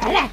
あら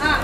हाँ,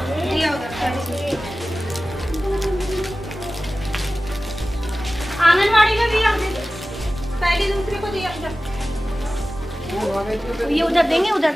आंगनवाड़ी में भी हम पहले दूसरे को दिया उधर। ये उधर देंगे उधर।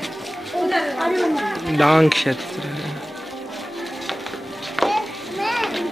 उधर। डांग क्षेत्र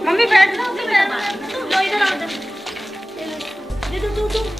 मम्मी बैठ जाओ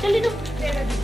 उधर बैठ